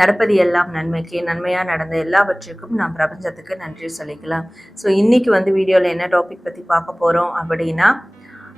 நடப்பது எல்லாம் நன்மைக்கு நன்மையாக நடந்த எல்லாவற்றிற்கும் நான் பிரபஞ்சத்துக்கு நன்றி சொல்லிக்கலாம். ஸோ இன்றைக்கி வந்து வீடியோவில் என்ன டாபிக் பற்றி பார்க்க போகிறோம் அப்படின்னா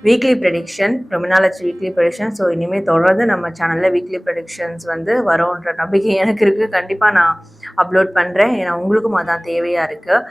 வீக்லி ப்ரெடிக்ஷன் ரொமினாலஜி வீக்லி ப்ரெடிக்ஷன் ஸோ இனிமேல் தொடர்ந்து நம்ம சேனலில் வீக்லி ப்ரெடிக்ஷன்ஸ் வந்து வரோன்ற நம்பிக்கை எனக்கு இருக்குது கண்டிப்பாக நான் அப்லோட் பண்ணுறேன் ஏன்னா உங்களுக்கும் அதான் தேவையாக இருக்குது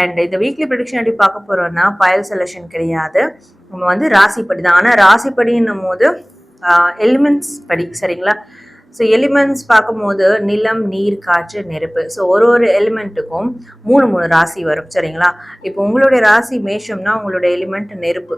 அண்ட் இந்த வீக்லி ப்ரெடிக்ஷன் எப்படி பார்க்க போகிறோன்னா பயல் செலெக்ஷன் கிடையாது. நம்ம வந்து ராசிப்படி தான். ஆனால் ராசிப்படின்னும் போது எலிமெண்ட்ஸ் படி சரிங்களா? ஸோ எலிமெண்ட்ஸ் பார்க்கும்போது நிலம் நீர் காற்று நெருப்பு. ஸோ ஒரு ஒரு எலிமெண்ட்டுக்கும் மூணு மூணு ராசி வரும். சரிங்களா? இப்போ உங்களுடைய ராசி மேஷம்னா உங்களுடைய எலிமெண்ட் நெருப்பு.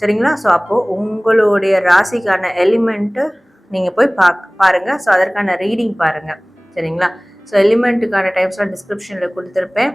சரிங்களா? ஸோ அப்போது உங்களுடைய ராசிக்கான எலிமெண்ட்டு நீங்கள் போய் பா பாருங்கள் ஸோ அதற்கான ரீடிங் பாருங்கள் சரிங்களா? ஸோ எலிமெண்ட்டுக்கான டைப்ஸ்லாம் டிஸ்கிரிப்ஷனில் கொடுத்துருப்பேன்.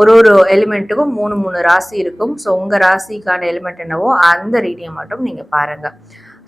ஒரு ஒரு எலிமெண்ட்டுக்கும் மூணு மூணு ராசி இருக்கும். ஸோ உங்கள் ராசிக்கான எலிமெண்ட் என்னவோ அந்த ரீடிங்கை மட்டும் நீங்கள் பாருங்கள்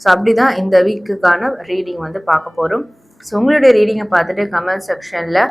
ஸோ அப்படி தான் இந்த வீக்குக்கான ரீடிங் வந்து பார்க்க போகிறோம் ஸோ உங்களுடைய ரீடிங்கை பார்த்துட்டு கமெண்ட் செக்ஷனில்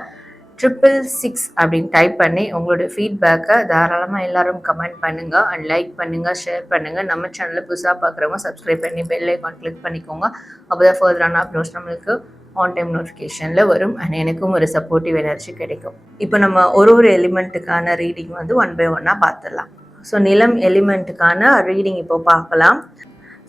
ட்ரிப்பிள் சிக்ஸ் அப்படின்னு டைப் பண்ணி உங்களுடைய ஃபீட்பேக்கை தாராளமாக எல்லாரும் கமெண்ட் பண்ணுங்கள் அண்ட் லைக் பண்ணுங்கள் ஷேர் பண்ணுங்கள் நம்ம சேனலில் புதுசாக பார்க்குறவங்க சப்ஸ்கிரைப் பண்ணி பெல் ஐக்கான் கிளிக் பண்ணிக்கோங்க. அப்போ தான் ஃபர்தரான அப்ரோச் நம்மளுக்கு ஆன் டைம் நோட்டிஃபிகேஷனில் வரும். அண்ட் எனக்கும் ஒரு சப்போர்ட்டிவ் எனர்ஜி கிடைக்கும். இப்போ நம்ம ஒரு ஒரு எலிமெண்ட்டுக்கான ரீடிங் வந்து ஒன் பை ஒன்னாக பார்த்துடலாம். ஸோ நிலம் எலிமெண்ட்டுக்கான ரீடிங் இப்போ பார்க்கலாம்.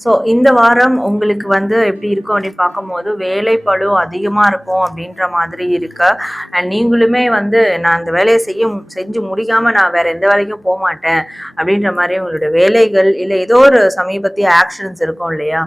ஸோ இந்த வாரம் உங்களுக்கு வந்து எப்படி இருக்கும் அப்படின்னு பார்க்கும்போது வேலைப்பழு அதிகமாக இருக்கும் அப்படின்ற மாதிரி இருக்கு. அண்ட் நீங்களுமே வந்து நான் அந்த வேலையை செய்ய செஞ்சு முடிக்காமல் நான் வேற எந்த வேலைக்கும் போக மாட்டேன் அப்படின்ற மாதிரி உங்களுடைய வேலைகள் இல்லை ஏதோ ஒரு சமீபத்திய ஆக்ஷன்ஸ் இருக்கும் இல்லையா?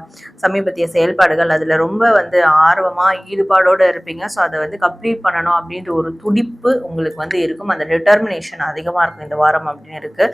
சமீபத்திய செயல்பாடுகள் அதில் ரொம்ப வந்து ஆர்வமாக ஈடுபாடோடு இருப்பீங்க. ஸோ அதை வந்து கம்ப்ளீட் பண்ணணும் அப்படின்ற ஒரு துடிப்பு உங்களுக்கு வந்து இருக்கும். அந்த டிட்டர்மினேஷன் அதிகமாக இருக்கும் இந்த வாரம் அப்படின்னு இருக்குது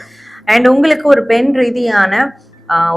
அண்ட் உங்களுக்கு ஒரு பெண் ரீதியான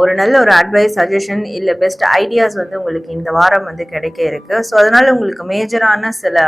ஒரு நல்ல ஒரு அட்வைஸ் சஜஷன் இல்லை பெஸ்ட் ஐடியாஸ் வந்து உங்களுக்கு இந்த வாரம் வந்து கிடைக்க இருக்கு. ஸோ அதனால உங்களுக்கு மேஜரான சில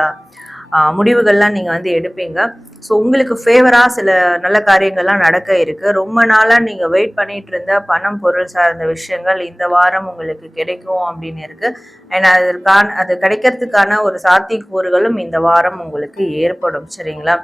முடிவுகள்லாம் நீங்கள் வந்து எடுப்பீங்க. ஸோ உங்களுக்கு ஃபேவராக சில நல்ல காரியங்கள்லாம் நடக்க இருக்கு. ரொம்ப நாளாக நீங்கள் வெயிட் பண்ணிட்டு இருந்த பணம் பொருள் சார்ந்த விஷயங்கள் இந்த வாரம் உங்களுக்கு கிடைக்கும் அப்படின்னு இருக்கு. அண்ட் அதற்கான அது கிடைக்கிறதுக்கான ஒரு சாத்தியக்கூறுகளும் இந்த வாரம் உங்களுக்கு ஏற்படும். சரிங்களா?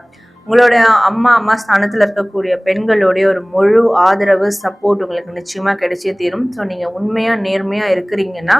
உங்களுடைய அம்மா அம்மா ஸ்தானத்தில் இருக்கக்கூடிய பெண்களுடைய ஒரு முழு ஆதரவு சப்போர்ட் உங்களுக்கு நிச்சயமாக கிடைச்சே தீரும். ஸோ நீங்கள் உண்மையாக நேர்மையாக இருக்கிறீங்கன்னா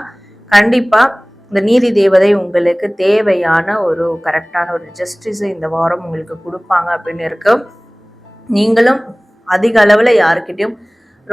கண்டிப்பாக இந்த நீதி தேவதை உங்களுக்கு தேவையான ஒரு கரெக்டான ஒரு ஜஸ்டிஸை இந்த வாரம் உங்களுக்கு கொடுப்பாங்க அப்படின்னு இருக்கு. நீங்களும் அதிக அளவில் யாருக்கிட்டையும்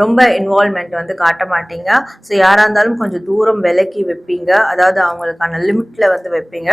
ரொம்ப இன்வால்மெண்ட் வந்து காட்ட மாட்டீங்க. ஸோ யாராக இருந்தாலும் கொஞ்சம் தூரம் விலக்கி வைப்பீங்க. அதாவது அவங்களுக்கான லிமிட்டில் வந்து வைப்பீங்க.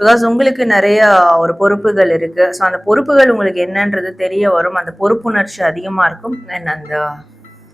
பிகாஸ் உங்களுக்கு நிறைய ஒரு பொறுப்புகள் இருக்குது ஸோ அந்த பொறுப்புகள் உங்களுக்கு என்னன்றது தெரிய வரும். அந்த பொறுப்புணர்ச்சி அதிகமாக இருக்கும். அண்ட் அந்த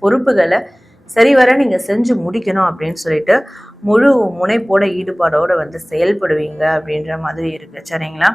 பொறுப்புகளை சரிவர நீங்கள் செஞ்சு முடிக்கணும் அப்படின்னு சொல்லிட்டு முழு முனைப்போட ஈடுபாடோடு வந்து செயல்படுவீங்க அப்படின்ற மாதிரி இருக்குது சரிங்களா?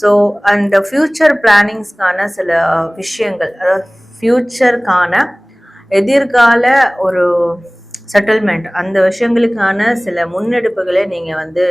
ஸோ அந்த ஃப்யூச்சர் பிளானிங்ஸ்க்கான சில விஷயங்கள் அதாவது ஃப்யூச்சருக்கான எதிர்கால ஒரு செட்டில்மெண்ட் அந்த விஷயங்களுக்கான சில முன்னெடுப்புகளை நீங்கள் வந்து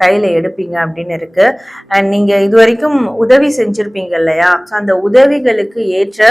கையில் எடுப்பீங்க அப்படின்னு இருக்கு. அண்ட் நீங்கள் இது வரைக்கும் உதவி செஞ்சுருப்பீங்க இல்லையா? ஸோ அந்த உதவிகளுக்கு ஏற்ற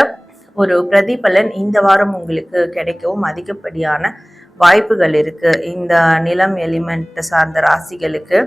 ஒரு பிரதிபலன் இந்த வாரம் உங்களுக்கு கிடைக்கவும் அதிகப்படியான வாய்ப்புகள் இருக்கு. இந்த நிலம் எலிமெண்ட் சார்ந்த ராசிகளுக்கு.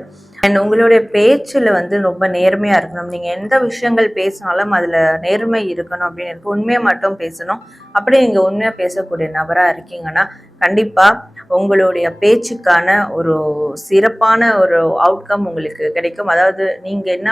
அண்ட் உங்களுடைய பேச்சில் வந்து ரொம்ப நேர்மையாக இருக்கணும். நீங்கள் எந்த விஷயங்கள் பேசினாலும் அதில் நேர்மை இருக்கணும் அப்படின்னு இருக்கு உண்மையை மட்டும் பேசணும். அப்படி நீங்கள் உண்மையாக பேசக்கூடிய நபராக இருக்கீங்கன்னா கண்டிப்பாக உங்களுடைய பேச்சுக்கான ஒரு சிறப்பான ஒரு அவுட்கம் உங்களுக்கு கிடைக்கும். அதாவது நீங்கள் என்ன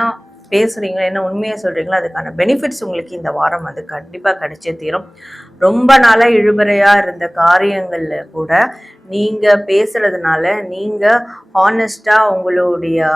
பேசுகிறீங்களோ என்ன உண்மையை சொல்கிறீங்களோ அதுக்கான பெனிஃபிட்ஸ் உங்களுக்கு இந்த வாரம் வந்து கண்டிப்பாக கிடைச்சே தீரும். ரொம்ப நாளாக இழுபறையாக இருந்த காரியங்களில் கூட நீங்கள் பேசுகிறதுனால நீங்கள் ஹானஸ்டாக உங்களுடைய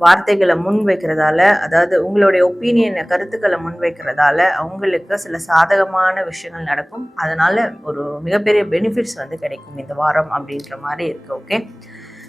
வார்த்தைகளை முன் வைக்கிறதால அதாவது உங்களுடைய ஒப்பீனியனை கருத்துக்களை முன் வைக்கிறதால அவங்களுக்கு சில சாதகமான விஷயங்கள் நடக்கும். அதனால ஒரு மிகப்பெரிய பெனிஃபிட்ஸ் வந்து கிடைக்கும் இந்த வாரம் அப்படின்ற மாதிரி இருக்குது ஓகே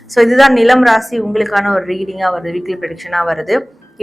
ஸோ இதுதான் நிலம் ராசி. உங்களுக்கான ஒரு ரீடிங்காக வருது வீக்லி ப்ரெடிக்ஷனாக வருது.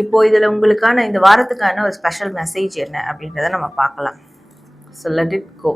இப்போ இதில் உங்களுக்கான இந்த வாரத்துக்கான ஒரு ஸ்பெஷல் மெசேஜ் என்ன அப்படின்றத நம்ம பார்க்கலாம். ஸோ லெட் இட் கோ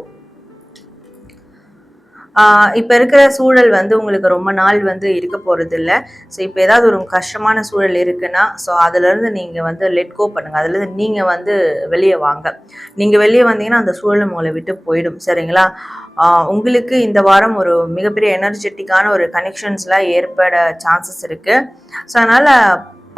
இப்போ இருக்கிற சூழல் வந்து உங்களுக்கு ரொம்ப நாள் வந்து இருக்க போகிறது இல்லை ஸோ இப்போ ஏதாவது ஒரு கஷ்டமான சூழல் இருக்குன்னா ஸோ அதுலேருந்து நீங்கள் வந்து லெட் கோ பண்ணுங்கள் அதுலேருந்து நீங்கள் வந்து வெளியே வாங்க. நீங்கள் வெளியே வந்தீங்கன்னா அந்த சூழல் உங்களை விட்டு போயிடும். சரிங்களா? உங்களுக்கு இந்த வாரம் ஒரு மிகப்பெரிய எனர்ஜெட்டிக்கான ஒரு கனெக்ஷன்ஸ்லாம் ஏற்பட சான்சஸ் இருக்குது ஸோ அதனால்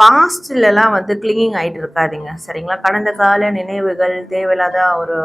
பாஸ்ட்லலாம் வந்து கிளிங்கிங் ஆகிட்டு இருக்காதிங்க. சரிங்களா? கடந்த கால நினைவுகள் தேவையில்லாத ஒரு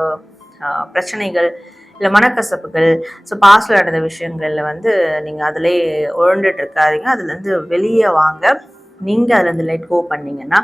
பிரச்சனைகள் இல்லை மனக்கசப்புகள் ஸோ பாஸ்டில் நடந்த விஷயங்களில் வந்து நீங்கள் அதிலே உழண்டுட்டு இருக்காதிங்க. அதுலேருந்து வெளியே வாங்க. நீங்கள் அதுலேருந்து லெட் கோ பண்ணிங்கன்னா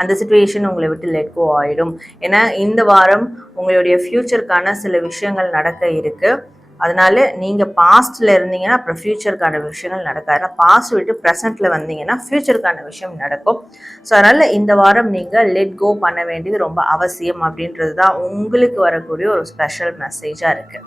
அந்த சுச்சுவேஷன் உங்களை விட்டு லெட் கோ ஆகிடும் ஏன்னா இந்த வாரம் உங்களுடைய ஃப்யூச்சருக்கான சில விஷயங்கள் நடக்க இருக்குது அதனால நீங்கள் பாஸ்ட்டில் இருந்தீங்கன்னா அப்புறம் ஃப்யூச்சருக்கான விஷயங்கள் நடக்காது. பாஸ்ட் விட்டு ப்ரெசென்ட்டில் வந்தீங்கன்னா ஃப்யூச்சருக்கான விஷயம் நடக்கும். ஸோ அதனால் இந்த வாரம் நீங்கள் லெட் கோ பண்ண வேண்டியது ரொம்ப அவசியம் அப்படின்றது தான் உங்களுக்கு வரக்கூடிய ஒரு ஸ்பெஷல் மெசேஜாக இருக்குது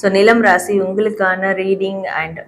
ஸோ நிலம் ராசி உங்களுக்கான ரீடிங் அண்ட்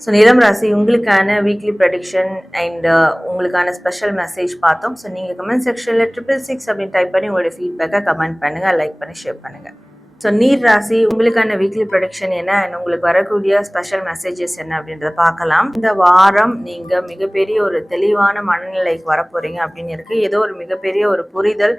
ஸோ நிலம் ராசி உங்களுக்கான வீக்லி ப்ரடிக்ஷன் அண்ட் உங்களுக்கான ஸ்பெஷல் மெசேஜ் பார்த்தோம். ஸோ நீங்கள் கமெண்ட் செக்ஷனில் ட்ரிபிள் சிக்ஸ் அப்படின்னு டைப் பண்ணி உங்களுடைய ஃபீட்பேக்கை கமெண்ட் பண்ணுங்கள் லைக் பண்ணி ஷேர் பண்ணுங்கள் ஸோ நீர் ராசி உங்களுக்கான வீக்லி ப்ரொடக்ஷன் என்ன? And உங்களுக்கு வரக்கூடிய ஸ்பெஷல் மெசேஜஸ் என்ன அப்படின்றத பார்க்கலாம். இந்த வாரம் நீங்கள் மிகப்பெரிய ஒரு தெளிவான மனநிலைக்கு வரப்போறீங்க அப்படின்னு இருக்கு. ஏதோ ஒரு மிகப்பெரிய ஒரு புரிதல்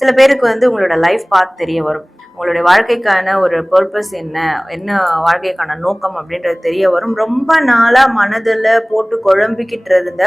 சில பேருக்கு வந்து உங்களோட லைஃப் பார்த்து தெரிய வரும். உங்களுடைய வாழ்க்கைக்கான ஒரு பர்பஸ் என்ன? என்ன வாழ்க்கைக்கான நோக்கம் அப்படின்றது தெரிய வரும். ரொம்ப நாளாக மனதில் போட்டு குழம்பிக்கிட்டு இருந்த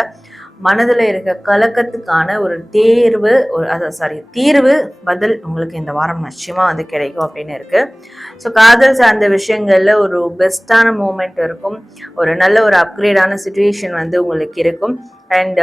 மனதில் இருக்க கலக்கத்துக்கான ஒரு தேர்வு ஒரு அது சாரி தீர்வு பதில் உங்களுக்கு இந்த வாரம் நிச்சயமாக வந்து கிடைக்கும் அப்படின்னு இருக்குது ஸோ காதல் சார்ந்த விஷயங்களில் ஒரு பெஸ்ட்டான மூமெண்ட் இருக்கும். ஒரு நல்ல ஒரு அப்கிரேடான சுச்சுவேஷன் வந்து உங்களுக்கு இருக்கும். அண்ட்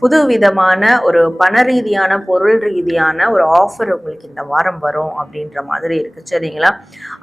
புது விதமான ஒரு பண ரீதியான பொருள் ரீதியான ஒரு ஆஃபர் உங்களுக்கு இந்த வாரம் வரும் அப்படின்ற மாதிரி இருக்கு. சரிங்களா?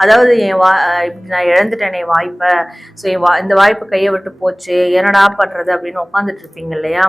அதாவது என் வா இப்படி நான் இழந்துட்டேனே வாய்ப்பை ஸோ வா இந்த வாய்ப்பு கையை விட்டு போச்சு என்னடா பண்ணுறது அப்படின்னு உட்காந்துட்டு இருப்பீங்க இல்லையா?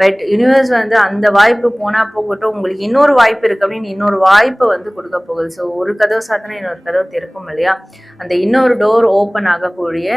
பட் யூனிவர்ஸ் வந்து அந்த வாய்ப்பு போனால் போகட்டும் உங்களுக்கு இன்னொரு வாய்ப்பு இருக்கு அப்படின்னு இன்னொரு வாய்ப்பை வந்து கொடுக்க போகுது. ஸோ ஒரு கதவு சாத்தினா இன்னொரு கதவு திறக்கும் இல்லையா? அந்த இன்னொரு டோர் ஓப்பன் ஆகக்கூடிய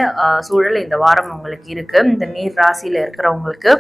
சூழல் இந்த வாரம் உங்களுக்கு இருக்குது இந்த நீர் ராசியில் இருக்கிறவங்களுக்கு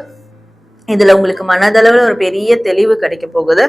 இதில் உங்களுக்கு மனதளவில் ஒரு பெரிய தெளிவு கிடைக்க போகுது.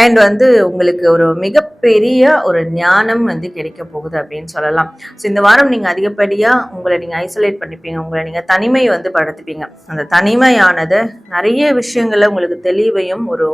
அண்ட் வந்து உங்களுக்கு ஒரு மிகப்பெரிய ஒரு ஞானம் வந்து கிடைக்க போகுது அப்படின்னு சொல்லலாம். ஸோ இந்த வாரம் நீங்கள் அதிகப்படியாக உங்களை நீங்கள் ஐசோலேட் பண்ணிப்பீங்க. உங்களை நீங்கள் தனிமை வந்து படுத்துப்பீங்க. அந்த தனிமையானது நிறைய விஷயங்களில் உங்களுக்கு தெளிவையும் ஒரு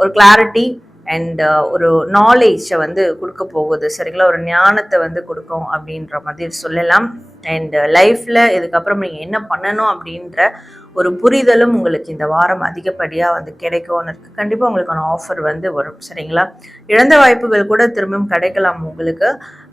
ஒரு கிளாரிட்டி அண்ட் ஒரு நாலேஜை வந்து கொடுக்க போகுது. சரிங்களா? ஒரு ஞானத்தை வந்து கொடுக்கும் அப்படின்ற மாதிரி சொல்லலாம். அண்ட் லைஃப்பில் இதுக்கப்புறம் நீங்கள் என்ன பண்ணணும் அப்படின்ற ஒரு புரிதலும் உங்களுக்கு இந்த வாரம் அதிகப்படியாக வந்து கிடைக்கும்னு இருக்குது கண்டிப்பாக உங்களுக்கான ஆஃபர் வந்து வரும். சரிங்களா? இழந்த வாய்ப்புகள் கூட திரும்பவும் கிடைக்கலாம் உங்களுக்கு.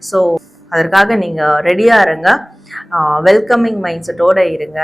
ஸோ அதற்காக நீங்கள் ரெடியாக இருங்க. வெல்கமிங் மைண்ட் செட்டோடு இருங்க.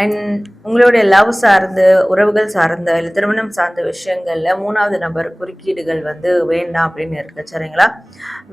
அண்ட் உங்களுடைய லவ் சார்ந்து உறவுகள் சார்ந்த இல்லை திருமணம் சார்ந்த விஷயங்களில் மூணாவது நபர் குறுக்கீடுகள் வந்து வேண்டாம் அப்படின்னு இருக்கு சரிங்களா?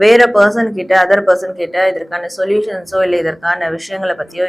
வேற பர்சன் கிட்ட அதர் பர்சன் கிட்ட இதற்கான சொல்யூஷன்ஸோ இல்லை இதற்கான விஷயங்களை பற்றியோ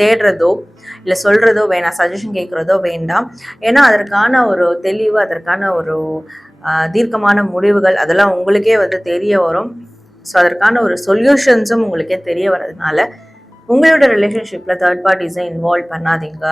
தேடுறதோ இல்லை சொல்கிறதோ வேணாம் சஜஷன் கேட்குறதோ வேண்டாம். ஏன்னா அதற்கான ஒரு தெளிவு அதற்கான ஒரு தீர்க்கமான முடிவுகள் அதெல்லாம் உங்களுக்கே வந்து தெரிய வரும். ஸோ அதற்கான ஒரு சொல்யூஷன்ஸும் உங்களுக்கே தெரிய வர்றதுனால உங்களோட ரிலேஷன்ஷிப்பில் தேர்ட் பார்ட்டிஸை இன்வால்வ் பண்ணாதீங்க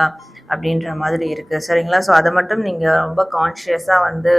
அப்படின்ற மாதிரி இருக்குது சரிங்களா? ஸோ அதை மட்டும் நீங்கள் ரொம்ப கான்ஷியஸாக வந்து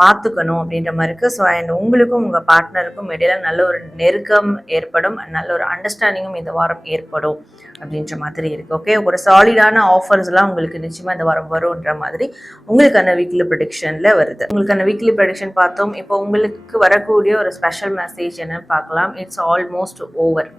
பார்த்துக்கணும் அப்படின்ற மாதிரி இருக்குது ஸோ அண்ட் உங்களுக்கும் உங்கள் பார்ட்னருக்கும் இடையில நல்ல ஒரு நெருக்கம் ஏற்படும். நல்ல ஒரு அண்டர்ஸ்டாண்டிங்கும் இந்த வாரம் ஏற்படும் அப்படின்ற மாதிரி இருக்குது ஓகே ஒரு சாலிடான ஆஃபர்ஸ்லாம் உங்களுக்கு நிச்சயமாக இந்த வாரம் வரும்ன்ற மாதிரி உங்களுக்கான வீக்லி ப்ரொடிக்ஷனில் வருது. உங்களுக்கான வீக்லி ப்ரொடிக்ஷன் பார்த்தோம். இப்போ உங்களுக்கு வரக்கூடிய ஒரு ஸ்பெஷல் மெசேஜ் என்னன்னு பார்க்கலாம். இட்ஸ் ஆல்மோஸ்ட் ஓவர்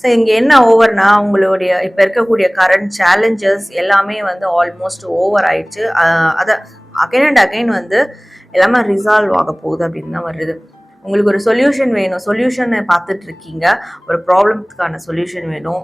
ஸோ இங்கே என்ன ஓவர்னா அவங்களுடைய இப்போ இருக்கக்கூடிய கரண்ட் சேலஞ்சஸ் எல்லாமே வந்து ஆல்மோஸ்ட் ஓவர் ஆயிடுச்சு. அதை அகைன் அண்ட் அகைன் வந்து எல்லாமே ரிசால்வ் ஆக போகுது அப்படின்னு தான் வருது. உங்களுக்கு ஒரு சொல்யூஷன் வேணும். சொல்யூஷனை பார்த்துட்டு இருக்கீங்க ஒரு ப்ராப்ளத்துக்கான சொல்யூஷன் வேணும்.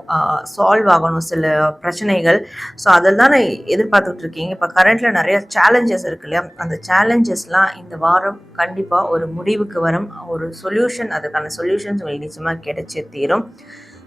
சால்வ் ஆகணும் சில பிரச்சனைகள். ஸோ அதில் தான் எதிர்பார்த்துட்டு இருக்கீங்க இப்போ கரண்ட்டில் நிறைய சேலஞ்சஸ் இருக்கு இல்லையா? அந்த சேலஞ்சஸ்லாம் இந்த வாரம் கண்டிப்பாக ஒரு முடிவுக்கு வரும். ஒரு சொல்யூஷன் அதுக்கான சொல்யூஷன்ஸ் உங்களுக்கு நிச்சயமாக கிடைச்சே தீரும்.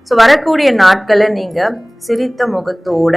ஸோ வரக்கூடிய நாட்களை நீங்கள் சிரித்த முகத்தோட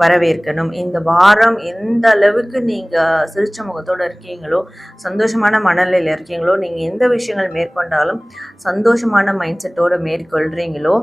வரவேற்கணும். இந்த வாரம் எந்த அளவுக்கு நீங்கள் சிரிச்ச முகத்தோடு இருக்கீங்களோ சந்தோஷமான மனநிலையில் இருக்கீங்களோ நீங்கள் எந்த விஷயங்கள் மேற்கொண்டாலும் சந்தோஷமான மைண்ட் செட்டோடு மேற்கொள்கிறீங்களோ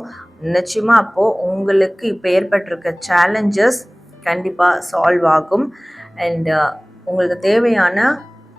நிச்சயமாக அப்போது உங்களுக்கு இப்போ ஏற்பட்டிருக்க சேலஞ்சஸ் கண்டிப்பாக சால்வ் ஆகும். அண்டு உங்களுக்கு தேவையான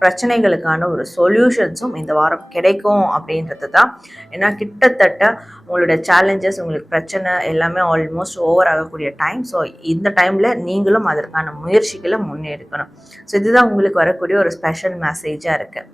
பிரச்சனைகளுக்கான ஒரு சொல்யூஷன்ஸும் இந்த வாரம் கிடைக்கும் அப்படின்றது தான். ஏன்னா கிட்டத்தட்ட உங்களோட சேலஞ்சஸ் உங்களுக்கு பிரச்சனை எல்லாமே ஆல்மோஸ்ட் ஓவர் ஆகக்கூடிய டைம் ஸோ இந்த டைமில் நீங்களும் அதற்கான முயற்சிகளை முன்னெடுக்கணும். ஸோ இதுதான் உங்களுக்கு வரக்கூடிய ஒரு ஸ்பெஷல் மெசேஜாக இருக்குது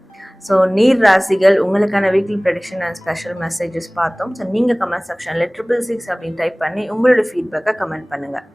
ஸோ நீர் ராசிகள் உங்களுக்கான weekly prediction and special messages பார்த்தோம். ஸோ நீங்கள் கமெண்ட் செக்ஷனில் ட்ரிபிள் சிக்ஸ் அப்படின்னு டைப் பண்ணி உங்களோட ஃபீட்பேக்கை கமெண்ட் பண்ணுங்கள்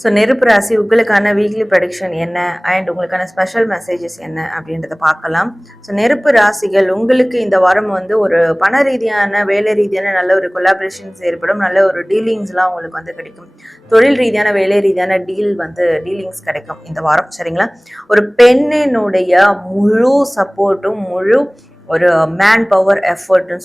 ஸோ நெருப்பு ராசி உங்களுக்கான வீக்லி ப்ரடிக்ஷன் என்ன? அண்ட் உங்களுக்கான ஸ்பெஷல் மெசேஜஸ் என்ன? அப்படின்றத பார்க்கலாம். ஸோ நெருப்பு ராசிகள் உங்களுக்கு இந்த வாரம் வந்து ஒரு பண ரீதியான வேலை ரீதியான நல்ல ஒரு கொலாபரேஷன்ஸ் ஏற்படும். நல்ல ஒரு டீலிங்ஸ்லாம் உங்களுக்கு வந்து கிடைக்கும். தொழில் ரீதியான வேலை ரீதியான டீல் வந்து டீலிங்ஸ் கிடைக்கும் இந்த வாரம். சரிங்களா? ஒரு பெண்ணினுடைய முழு சப்போர்ட்டும் முழு ஒரு மேன் பவர் எஃபர்ட்னு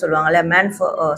சொல்லுவாங்கல்ல man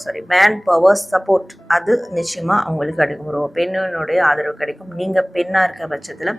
sorry man power support அது நிச்சயமாக அவங்களுக்கு கிடைக்கும். ஒரு பெண்ணினுடைய ஆதரவு கிடைக்கும். நீங்கள் பெண்ணாக இருக்க பட்சத்தில்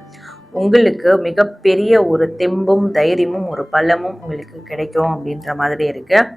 உங்களுக்கு மிகப்பெரிய ஒரு தெம்பும் தைரியமும் ஒரு பலமும் உங்களுக்கு கிடைக்கும் அப்படின்ற மாதிரி இருக்குது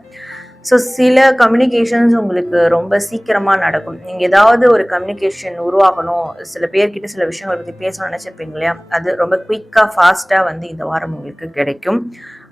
ஸோ சில கம்யூனிகேஷன்ஸ் உங்களுக்கு ரொம்ப சீக்கிரமாக நடக்கும். நீங்கள் ஏதாவது ஒரு கம்யூனிகேஷன் உருவாகணும். சில பேர்கிட்ட சில விஷயங்களை பற்றி பேசணும்னு நினச்சிருப்பீங்க இல்லையா? அது ரொம்ப குயிக்காக ஃபாஸ்ட்டாக வந்து இந்த வாரம் உங்களுக்கு கிடைக்கும்.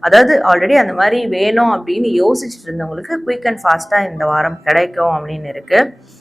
அதாவது ஆல்ரெடி அந்த மாதிரி வேணும் அப்படின்னு யோசிச்சுட்டு இருந்தவங்களுக்கு குயிக் அண்ட் ஃபாஸ்ட்டாக இந்த வாரம் கிடைக்கும் அப்படின்னு இருக்குது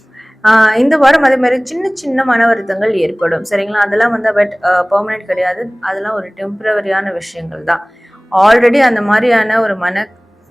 இந்த வாரம் அதே மாதிரி சின்ன சின்ன மன வருத்தங்கள் ஏற்படும். சரிங்களா? அதெல்லாம் வந்து பட் பர்மனெண்ட் கிடையாது. அதெல்லாம் ஒரு டெம்பரவரியான விஷயங்கள் தான். ஆல்ரெடி அந்த மாதிரியான ஒரு மன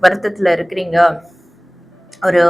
வருத்தத்தில் இருக்கிறீங்க? ஒரு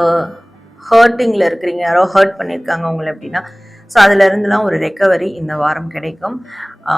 ஹர்ட்டிங்கில் இருக்கிறீங்க. யாரோ ஹர்ட் பண்ணியிருக்காங்க உங்களை அப்படின்னா. ஸோ அதுலேருந்துலாம் ஒரு ரெக்கவரி இந்த வாரம் கிடைக்கும்.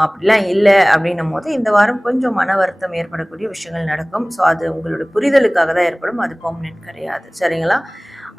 அப்படிலாம் இல்லை அப்படின்னும் போது இந்த வாரம் கொஞ்சம் மன வருத்தம் ஏற்படக்கூடிய விஷயங்கள் நடக்கும். ஸோ அது உங்களோட புரிதலுக்காக தான் ஏற்படும். அது பெர்மனெண்ட் கிடையாது. சரிங்களா?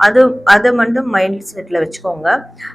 அது அதை மட்டும் மைண்ட் செட்டில் வச்சுக்கோங்க.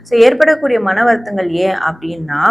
ஸோ ஏற்படக்கூடிய மன வருத்தங்கள் ஏன் அப்படின்னா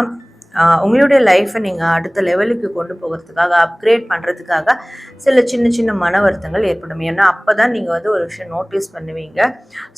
உங்களுடைய லைஃப்பை நீங்கள் அடுத்த லெவலுக்கு கொண்டு போகிறதுக்காக அப்கிரேட் பண்ணுறதுக்காக சில சின்ன சின்ன மன வருத்தங்கள் ஏற்படும். ஏன்னா அப்போ தான் நீங்கள் வந்து ஒரு விஷயம் நோட்டீஸ் பண்ணுவீங்க.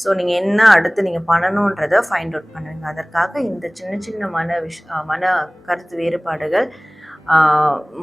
ஸோ நீங்கள் என்ன அடுத்து நீங்கள் பண்ணணுன்றதை ஃபைண்ட் அவுட் பண்ணுவீங்க. அதற்காக இந்த சின்ன சின்ன மன விஷ் மன கருத்து வேறுபாடுகள்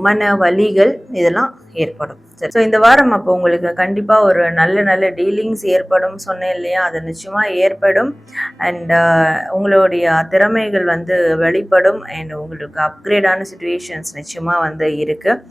மன வலிகள் இதெல்லாம் ஏற்படும். சரி. ஸோ இந்த வாரம் அப்போ உங்களுக்கு கண்டிப்பாக ஒரு நல்ல நல்ல டீலிங்ஸ் ஏற்படும் சொன்னேன் இல்லையா? அது நிச்சயமாக ஏற்படும். அண்ட் உங்களுடைய திறமைகள் வந்து வெளிப்படும். அண்ட் உங்களுக்கு அப்கிரேடான சுச்சுவேஷன்ஸ் நிச்சயமாக வந்து இருக்குது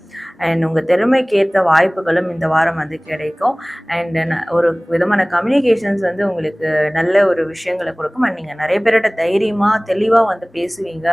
அண்ட் உங்கள் திறமைக்கு ஏற்ற வாய்ப்புகளும் இந்த வாரம் வந்து கிடைக்கும். அண்ட் ஒரு விதமான கம்யூனிகேஷன்ஸ் வந்து உங்களுக்கு நல்ல ஒரு விஷயங்களை கொடுக்கும். அண்ட் நீங்கள் நிறைய பேரோட தைரியமாக தெளிவாக வந்து பேசுவீங்க.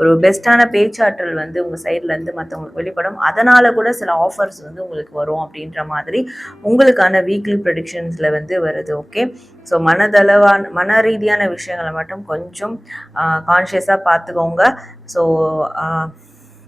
ஒரு பெஸ்ட்டான பேச்சாற்றல் வந்து உங்கள் சைட்லேருந்து மற்றவங்களுக்கு வெளிப்படும். அதனால் கூட சில ஆஃபர்ஸ் வந்து உங்களுக்கு வரும் அப்படின்ற மாதிரி உங்களுக்கான வீக்லி ப்ரொடிக்ஷன்ஸில் வந்து வருது ஓகே ஸோ மனதளவான மன ரீதியான விஷயங்களை மட்டும் கொஞ்சம் கான்ஷியஸாக பார்த்துக்கோங்க ஸோ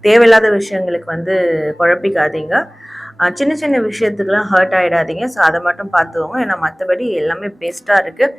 தேவையில்லாத விஷயங்களுக்கு வந்து குழப்பிக்காதீங்க. சின்ன சின்ன விஷயத்துக்கெலாம் ஹர்ட் ஆகிடாதீங்க ஸோ அதை மட்டும் பார்த்துக்கோங்க. ஏன்னா மற்றபடி எல்லாமே பெஸ்ட்டாக இருக்குது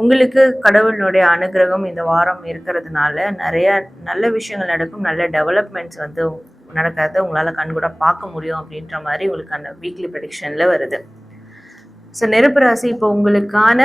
உங்களுக்கு கடவுளினுடைய அனுகிரகம் இந்த வாரம் இருக்கிறதுனால நிறைய நல்ல விஷயங்கள் நடக்கும். நல்ல டெவலப்மெண்ட்ஸ் வந்து நடக்கிறத உங்களால் கண்கூட பார்க்க முடியும் அப்படின்ற மாதிரி உங்களுக்கு அந்த வீக்லி ப்ரெடிக்ஷனில் வருது. ஸோ நெருப்பு ராசி இப்போ உங்களுக்கான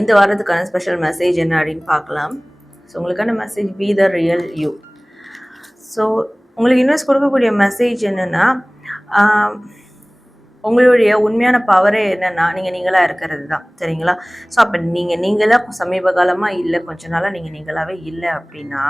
இந்த வாரத்துக்கான ஸ்பெஷல் மெசேஜ் என்ன அப்படின்னு பார்க்கலாம். ஸோ உங்களுக்கான message be the real you so உங்களுக்கு இன்வெஸ்ட் கொடுக்கக்கூடிய மெசேஜ் என்னென்னா உங்களுடைய உண்மையான பவரே என்னென்னா நீங்கள் நீங்களாக இருக்கிறது தான் சரிங்களா? ஸோ அப்போ நீங்கள் நீங்களாக சமீப காலமாக இல்லை கொஞ்ச நாளாக நீங்கள் நீங்களாகவே இல்லை அப்படின்னா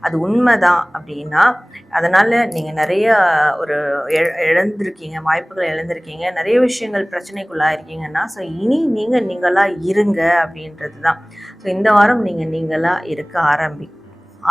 அது உண்மை தான் அப்படின்னா அதனால் நீங்கள் நிறைய ஒரு இழந்திருக்கீங்க வாய்ப்புகளை இழந்திருக்கீங்க நிறைய விஷயங்கள் பிரச்சனைக்குள்ளாக இருக்கீங்கன்னா ஸோ இனி நீங்கள் நீங்களாக இருங்க அப்படின்றது தான் ஸோ இந்த வாரம் நீங்கள் நீங்களாக இருக்க ஆரம்பி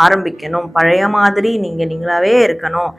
ஆரம்பிக்கணும். பழைய மாதிரி நீங்கள் நீங்களாகவே இருக்கணும்.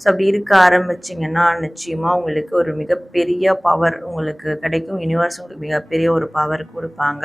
ஸோ அப்படி இருக்க ஆரம்பிச்சிங்கன்னா நிச்சயமாக உங்களுக்கு ஒரு மிகப்பெரிய பவர் உங்களுக்கு கிடைக்கும். யூனிவர்ஸ் உங்களுக்கு மிகப்பெரிய ஒரு பவர் கொடுப்பாங்க.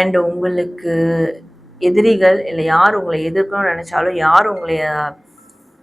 அண்ட் உங்களுக்கு எதிரிகள் இல்லை யார் உங்களை எதிர்க்கணும்னு நினச்சாலும் யார் உங்களை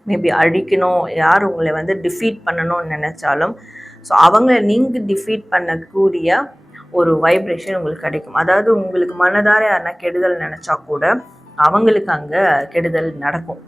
மேபி அழிக்கணும் யார் உங்களை வந்து டிஃபீட் பண்ணணும்னு நினச்சாலும் ஸோ அவங்கள நீங்கள் டிஃபீட் பண்ணக்கூடிய ஒரு வைப்ரேஷன் உங்களுக்கு கிடைக்கும். அதாவது உங்களுக்கு மனதார யாருன்னா கெடுதல் நினச்சா கூட அவங்களுக்கு அங்கே கெடுதல் நடக்கும்.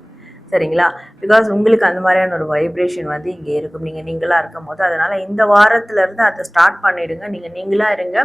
சரிங்களா? பிகாஸ் உங்களுக்கு அந்த மாதிரியான ஒரு வைப்ரேஷன் வந்து இங்கே இருக்கும். நீங்கள் நீங்களாக இருக்கும் போது அதனால் இந்த வாரத்துலேருந்து அதை ஸ்டார்ட் பண்ணிவிடுங்க நீங்கள் நீங்களாக இருங்க.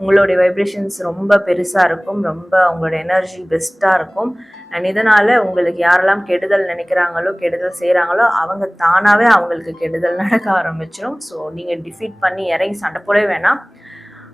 உங்களுடைய வைப்ரேஷன்ஸ் ரொம்ப பெருசாக இருக்கும். ரொம்ப உங்களோட எனர்ஜி பெஸ்ட்டாக இருக்கும். அண்ட் இதனால் உங்களுக்கு யாரெல்லாம் கெடுதல் நினைக்கிறாங்களோ கெடுதல் செய்கிறாங்களோ அவங்க தானாகவே அவங்களுக்கு கெடுதல் நடக்க ஆரம்பிச்சிடும் ஸோ நீங்கள் டிஃபீட் பண்ணி இறங்கி சண்டை போடவே வேணாம்.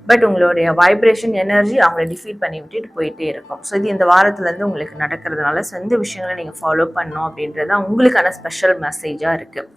பட் உங்களுடைய வைப்ரேஷன் எனர்ஜி அவங்கள டிஃபீட் பண்ணி விட்டுட்டு போயிட்டே இருக்கும். ஸோ இது இந்த வாரத்துலேருந்து உங்களுக்கு நடக்கிறதுனால ஸோ இந்த விஷயங்களை நீங்கள் ஃபாலோ பண்ணோம் அப்படின்றது தான் உங்களுக்கான ஸ்பெஷல் மெசேஜாக இருக்குது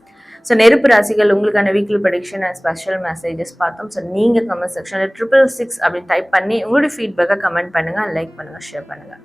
ஸோ நெருப்பு ராசிகள் உங்களுக்கான weekly prediction and special messages பார்த்தோம். ஸோ நீங்கள் கமெண்ட் செக்ஷனில் ட்ரிபிள் சிக்ஸ் அப்படின்னு டைப் பண்ணி உங்களுடைய ஃபீட்பேக்கை கமெண்ட் பண்ணுங்கள் லைக் பண்ணுங்கள் ஷேர் பண்ணுங்கள்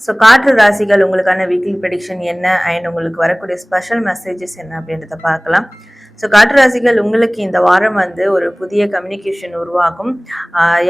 ஸோ காற்று ராசிகள் உங்களுக்கான வீக்லி ப்ரெடிக்ஷன் என்ன? அண்ட் உங்களுக்கு வரக்கூடிய ஸ்பெஷல் மெசேஜஸ் என்ன அப்படின்றத பார்க்கலாம். ஸோ காட்டுராசிகள் உங்களுக்கு இந்த வாரம் வந்து ஒரு புதிய கம்யூனிகேஷன் உருவாகும்.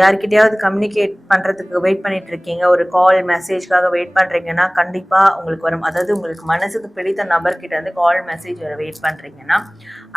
யார்கிட்டயாவது கம்யூனிகேட் பண்ணுறதுக்கு வெயிட் பண்ணிட்டு இருக்கீங்க ஒரு கால் மெசேஜ்க்காக வெயிட் பண்ணுறீங்கன்னா கண்டிப்பாக உங்களுக்கு வரும். அதாவது உங்களுக்கு மனசுக்கு பிடித்த நபர்கிட்ட வந்து கால் மெசேஜ் வர வெயிட் பண்ணுறீங்கன்னா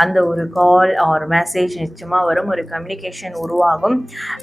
அந்த ஒரு கால் ஆர் மெசேஜ் நிச்சயமாக வரும். ஒரு கம்யூனிகேஷன் உருவாகும்.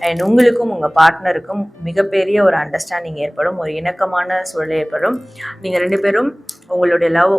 அண்ட் உங்களுக்கும் உங்கள் பார்ட்னருக்கும் மிகப்பெரிய ஒரு அண்டர்ஸ்டாண்டிங் ஏற்படும். ஒரு இணக்கமான சூழல் ஏற்படும். நீங்கள் ரெண்டு பேரும் உங்களுடைய லவ்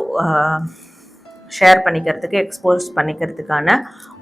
ஷேர் பண்ணிக்கிறதுக்கு எக்ஸ்போஸ் பண்ணிக்கிறதுக்கான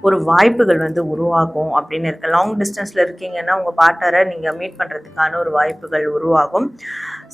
ஒரு வாய்ப்புகள் வந்து உருவாகும் அப்படின்னு இருக்கு. லாங் டிஸ்டன்ஸில் இருக்கீங்கன்னா உங்கள் பார்ட்னரை நீங்கள் மீட் பண்ணுறதுக்கான ஒரு வாய்ப்புகள் உருவாகும்.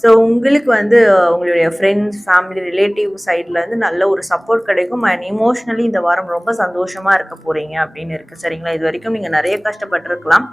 ஸோ உங்களுக்கு வந்து உங்களுடைய ஃப்ரெண்ட்ஸ் ஃபேமிலி ரிலேட்டிவ் சைட்லேருந்து நல்ல ஒரு சப்போர்ட் கிடைக்கும். அண்ட் இமோஷ்னலி இந்த வாரம் ரொம்ப சந்தோஷமாக இருக்க போகிறீங்க அப்படின்னு இருக்குது சரிங்களா? இது வரைக்கும் நீங்கள் நிறைய கஷ்டப்பட்டிருக்கலாம்.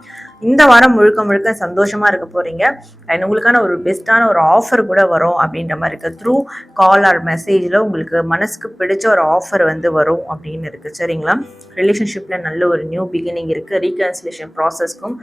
இந்த வாரம் முழுக்க முழுக்க சந்தோஷமாக இருக்க போகிறீங்க அண்ட் உங்களுக்கான ஒரு பெஸ்ட்டான ஒரு ஆஃபர் கூட வரும் அப்படின்ற மாதிரி இருக்குது த்ரூ கால் ஆர் மெசேஜில் உங்களுக்கு மனசுக்கு பிடிச்ச ஒரு ஆஃபர் ஆஃபர் வந்து வரும் அப்படின்னு இருக்குது சரிங்களா? ரிலேஷன்ஷிப்பில் நல்ல ஒரு நியூ பிகினிங் இருக்குது ரீகன்சிலேஷன் ப்ராசஸ்க்கும்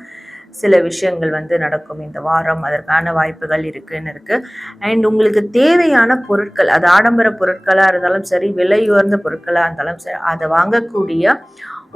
சில விஷயங்கள் வந்து நடக்கும். இந்த வாரம் அதற்கான வாய்ப்புகள் இருக்குன்னு இருக்குது அண்ட் உங்களுக்கு தேவையான பொருட்கள் அது ஆடம்பர பொருட்களாக இருந்தாலும் சரி விலை உயர்ந்த பொருட்களாக இருந்தாலும் சரி அதை வாங்கக்கூடிய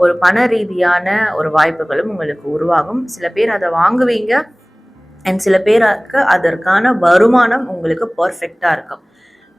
ஒரு பண ரீதியான ஒரு வாய்ப்புகளும் உங்களுக்கு உருவாகும். சில பேர் அதை வாங்குவீங்க. அண்ட் சில பேருக்கு அதற்கான வருமானம் உங்களுக்கு பர்ஃபெக்டாக இருக்கும்.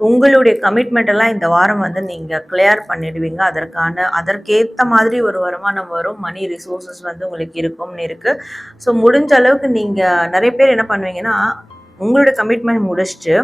உங்களுடைய கமிட்மெண்ட் எல்லாம் இந்த வாரம் வந்து நீங்கள் கிளியர் பண்ணிடுவீங்க. அதற்கான அதற்கேற்ற மாதிரி ஒரு வருமானம் வரும். மணி ரிசோர்ஸஸ் வந்து உங்களுக்கு இருக்கும்னு இருக்குது ஸோ முடிஞ்ச அளவுக்கு நீங்கள் நிறைய பேர் என்ன பண்ணுவீங்கன்னா உங்களோட கமிட்மெண்ட் முடிச்சுட்டு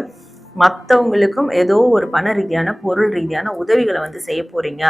மற்றவங்களுக்கும் ஏதோ ஒரு பண ரீதியான பொருள் ரீதியான உதவிகளை வந்து செய்ய போகிறீங்க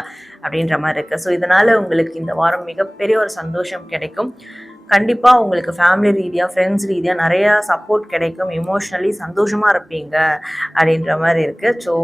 அப்படின்ற மாதிரி இருக்குது ஸோ இதனால் உங்களுக்கு இந்த வாரம் மிகப்பெரிய ஒரு சந்தோஷம் கிடைக்கும். கண்டிப்பாக உங்களுக்கு ஃபேமிலி ரீதியாக ஃப்ரெண்ட்ஸ் ரீதியாக நிறையா சப்போர்ட் கிடைக்கும். எமோஷ்னலி சந்தோஷமாக இருப்பீங்க அப்படின்ற மாதிரி இருக்குது ஸோ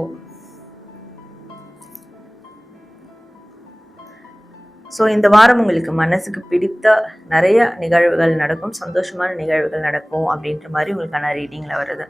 ஸோ இந்த வாரம் உங்களுக்கு மனசுக்கு பிடித்த நிறைய நிகழ்வுகள் நடக்கும். சந்தோஷமான நிகழ்வுகள் நடக்கும் அப்படின்ற மாதிரி உங்களுக்கான ரீடிங்கில் வருது.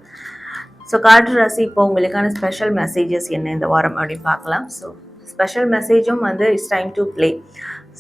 ஸோ காற்று ராசி இப்போ உங்களுக்கான ஸ்பெஷல் மெசேஜஸ் என்ன இந்த வாரம் அப்படின்னு பார்க்கலாம். ஸோ ஸ்பெஷல் மெசேஜும் வந்து it's time to play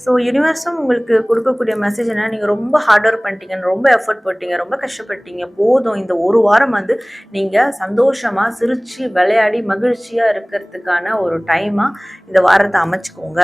so யூனிவர்ஸும் உங்களுக்கு கொடுக்கக்கூடிய மெசேஜ் என்ன நீங்கள் ரொம்ப ஹார்ட் ஒர்க் பண்ணிட்டீங்க ரொம்ப எஃபர்ட் போட்டீங்க ரொம்ப கஷ்டப்பட்டீங்க. போதும். இந்த ஒரு வாரம் வந்து நீங்கள் சந்தோஷமாக சிரித்து விளையாடி மகிழ்ச்சியாக இருக்கிறதுக்கான ஒரு டைமாக இந்த வாரத்தை அமைச்சுக்கோங்க.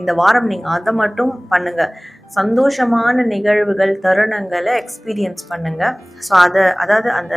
இந்த வாரம் நீங்கள் அதை மட்டும் பண்ணுங்கள் சந்தோஷமான நிகழ்வுகள் தருணங்களை எக்ஸ்பீரியன்ஸ் பண்ணுங்கள் ஸோ அதை அதாவது அந்த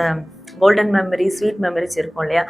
கோல்டன் மெமரி ஸ்வீட் மெமரிஸ் இருக்கும் இல்லையா?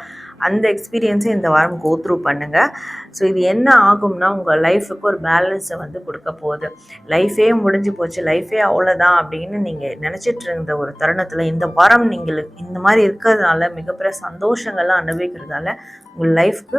அந்த எக்ஸ்பீரியன்ஸை இந்த வாரம் கோ த்ரூ பண்ணுங்கள் ஸோ இது என்ன ஆகும்னா உங்கள் லைஃபுக்கு ஒரு பேலன்ஸை வந்து கொடுக்க போகுது. லைஃபே முடிஞ்சு போச்சு லைஃபே அவ்வளோதான் அப்படின்னு நீங்கள் நினச்சிட்டு இருந்த ஒரு தருணத்தில் இந்த வாரம் நீங்கள் இந்த மாதிரி இருக்கிறதுனால மிகப்பெரிய சந்தோஷங்கள்லாம் அனுபவிக்கிறதால உங்கள் லைஃப்க்கு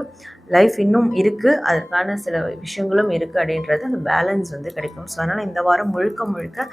லைஃப் இன்னும் இருக்குது அதற்கான சில விஷயங்களும் இருக்குது அப்படின்றது அந்த பேலன்ஸ் வந்து கிடைக்கும். ஸோ அதனால் இந்த வாரம் முழுக்க முழுக்க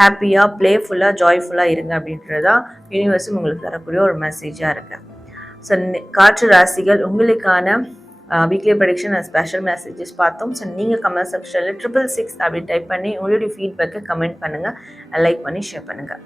ஹாப்பியாக ப்ளேஃபுல்லாக ஜாய்ஃபுல்லாக இருங்க அப்படின்றதா யூனிவர்ஸும் உங்களுக்கு தரக்கூடிய ஒரு மெசேஜாக இருக்குது ஸோ காற்று ராசிகள் உங்களுக்கான weekly prediction and special messages பார்த்தோம். ஸோ நீங்கள் கமெண்ட் செக்ஷனில் ட்ரிபிள் சிக்ஸ் அப்படி டைப் பண்ணி உங்களுடைய ஃபீட்பேக்கை கமெண்ட் பண்ணுங்கள் லைக் பண்ணி ஷேர் பண்ணுங்கள்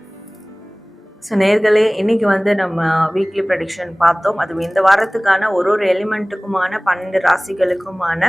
ஸோ நேர்களே இன்றைக்கி வந்து நம்ம வீக்லி ப்ரடிக்ஷன் பார்த்தோம். அது இந்த வாரத்துக்கான ஒரு ஒரு எலிமெண்ட்டுக்குமான பன்னெண்டு ராசிகளுக்குமான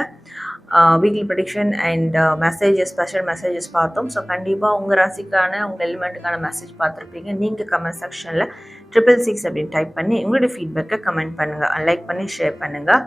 weekly prediction and messages special messages பார்த்தோம். ஸோ கண்டிப்பாக உங்கள் ராசிக்கான உங்கள் எலிமெண்ட்டுக்கான மெசேஜ் பார்த்துருப்பீங்க. நீங்கள் கமெண்ட் செக்ஷனில் ட்ரிபிள் சிக்ஸ் அப்படின்னு டைப் பண்ணி உங்களுடைய ஃபீட்பேக்கை கமெண்ட் பண்ணுங்கள் லைக் பண்ணி ஷேர் பண்ணுங்கள்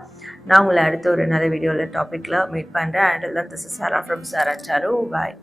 நான் உங்களை அடுத்த ஒரு நல்ல வீடியோவில் டாப்பிக்கில் மீட் பண்ணுறேன் அண்ட் தான் this is Sara from Sara Saru bye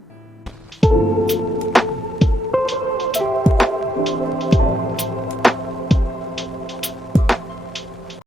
thank you